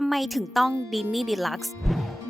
ทำไมถึงต้องดินนี่ดีลักซ์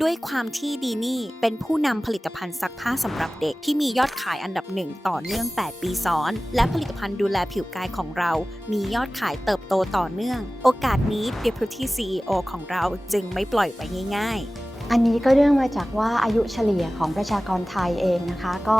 ด้วยความที่ดีนี่เป็นผู้นำผลิตภัณฑ์ซักผ้าสำหรับเด็กที่มียอดขายอันดับหนึ่งต่อเนื่อง 8 ปีซ้อน และผลิตภัณฑ์ดูแลผิวกายของเรา มียอดขายเติบโตต่อเนื่อง โอกาสนี้ Deputy CEO ของเราจึงไม่ปล่อยไว้ง่าย ๆ อันนี้ก็เนื่องมาจากว่าอายุเฉลี่ยของประชากรไทยเองนะคะ ก็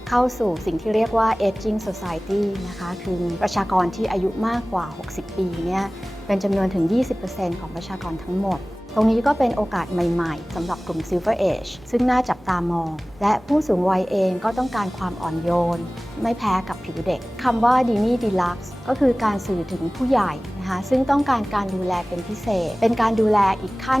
เข้าสู่สิ่งที่เรียกว่า aging society นะคะ คือประชากรที่อายุมากกว่า 60 ปีเนี่ย เป็นจำนวนถึง 20%ของประชากรทั้งหมด ตรงนี้ก็เป็นโอกาสใหม่ๆสำหรับกลุ่ม Silver Age ซึ่งน่าจับตามอง และผู้สูงวัยเองก็ต้องการความอ่อนโยน ไม่แพ้กับผิวเด็กคำว่า d i n i Deluxe ก็คือการสื่อถึงผู้ใหญ่นะคะซึ่งต้องการการดูแลเป็นพิเศษ เป็นการดูแลอีกขั้น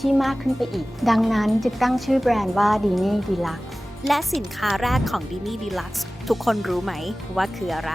ที่มากขึ้นไปอีก ดังนั้นจึงตั้งชื่อแบรนด์ว่า d i n i Deluxe และสินค้าแรกของ d i n i Deluxe ทุกคนรู้ไหมว่าคืออะไร